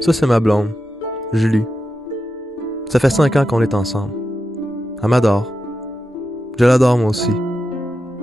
Ça, c'est ma blonde, Julie. Ça fait cinq ans qu'on est ensemble. Elle m'adore. Je l'adore moi aussi.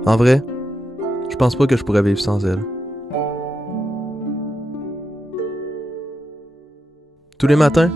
En vrai, je pense pas que je pourrais vivre sans elle. Tous les matins,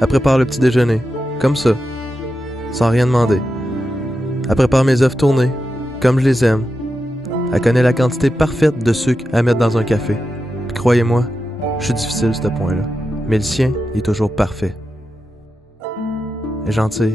elle prépare le petit déjeuner, comme ça, sans rien demander. Elle prépare mes œufs tournés, comme je les aime. Elle connaît la quantité parfaite de sucre à mettre dans un café. Puis croyez-moi, je suis difficile ce point-là. Mais le sien est toujours parfait. Est gentil,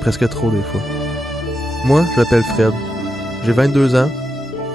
presque trop des fois. Moi, je m'appelle Fred. J'ai 22 ans,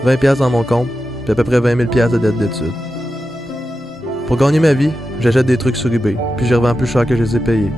20 pièces dans mon compte, puis à peu près 20 000 pièces de dette d'études. Pour gagner ma vie, j'achète des trucs sur eBay, puis je revends plus cher que je les ai payés.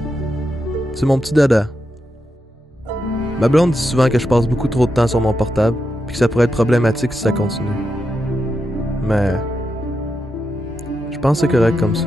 C'est mon petit dada. Ma blonde dit souvent que je passe beaucoup trop de temps sur mon portable, puis que ça pourrait être problématique si ça continue. Mais je pense que c'est correct comme ça.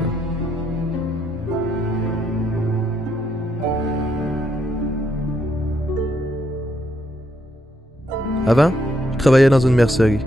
Avant, je travaillais dans une mercerie.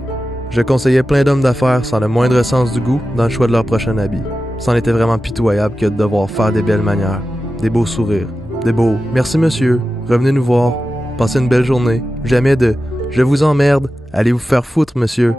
Je conseillais plein d'hommes d'affaires sans le moindre sens du goût dans le choix de leur prochain habit. C'en était vraiment pitoyable que de devoir faire des belles manières, des beaux sourires, des beaux merci monsieur, revenez nous voir, passez une belle journée, jamais de je vous emmerde, allez vous faire foutre monsieur.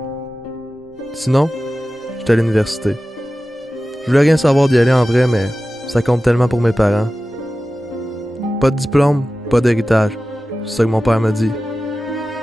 Sinon, j'étais à l'université. Je voulais rien savoir d'y aller en vrai, mais ça compte tellement pour mes parents. Pas de diplôme, pas d'héritage. C'est ça que mon père m'a dit.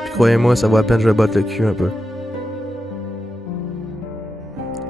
Puis croyez-moi, ça vaut à peine que je botte le cul un peu.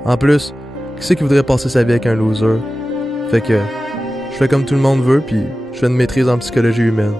En plus, qui c'est qui voudrait passer sa vie avec un loser? Fait que, je fais comme tout le monde veut, puis je fais une maîtrise en psychologie humaine.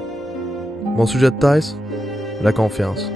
Mon sujet de thèse? La confiance.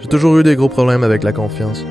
J'ai toujours eu des gros problèmes avec la confiance.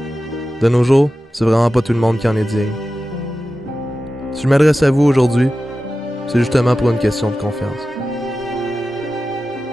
De nos jours, c'est vraiment pas tout le monde qui en est digne. Si je m'adresse à vous aujourd'hui, c'est justement pour une question de confiance.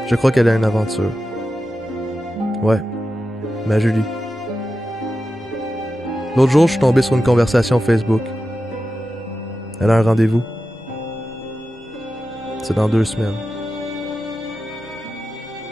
Je crois qu'elle a une aventure. Ouais, ma Julie. L'autre jour, je suis tombé sur une conversation Facebook. Elle a un rendez-vous. C'est dans deux semaines.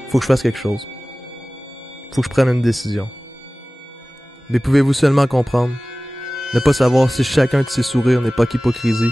Faut que je fasse quelque chose. Faut que je prenne une décision. Mais pouvez-vous seulement comprendre? Ne pas savoir si chacun de ses sourires n'est pas qu'hypocrisie.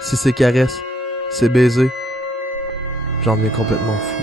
Si ses caresses, ses baisers. J'en deviens complètement fou.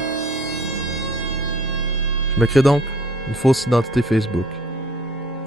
Je me crée donc une fausse identité Facebook.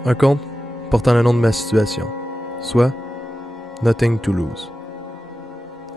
Un compte portant le nom de ma situation, soit Nothing to Lose.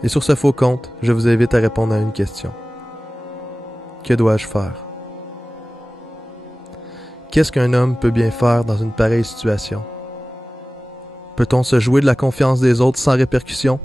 Et sur ce faux compte, je vous invite à répondre à une question. Que dois-je faire? Qu'est-ce qu'un homme peut bien faire dans une pareille situation? Peut-on se jouer de la confiance des autres sans répercussion?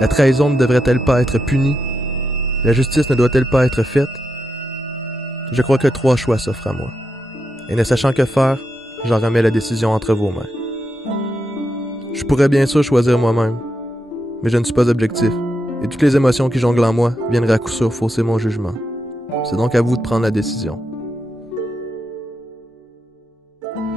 La trahison ne devrait-elle pas être punie? La justice ne doit-elle pas être faite? Je crois que trois choix s'offrent à moi. Et ne sachant que faire, j'en remets la décision entre vos mains. Je pourrais bien sûr choisir moi-même, mais je ne suis pas objectif, et toutes les émotions qui jonglent en moi viennent à coup sûr fausser mon jugement. C'est donc à vous de prendre la décision.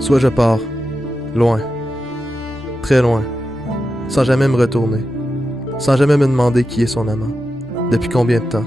Soit je pars, loin, très loin, sans jamais me retourner, sans jamais me demander qui est son amant, depuis combien de temps,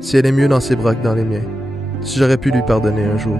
si elle est mieux dans ses bras que dans les miens, si j'aurais pu lui pardonner un jour.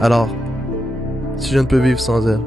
Alors, si je ne peux vivre sans elle,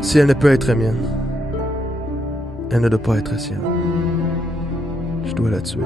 si elle ne peut être mienne, elle ne doit pas être sienne. Je dois la tuer.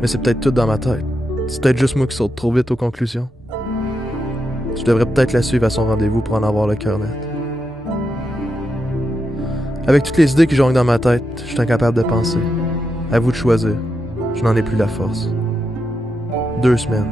Mais c'est peut-être tout dans ma tête. C'est peut-être juste moi qui saute trop vite aux conclusions. Je devrais peut-être la suivre à son rendez-vous pour en avoir le cœur net. Avec toutes les idées qui jonglent dans ma tête, je suis incapable de penser. À vous de choisir. Je n'en ai plus la force. Deux semaines.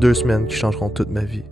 Deux semaines qui changeront toute ma vie.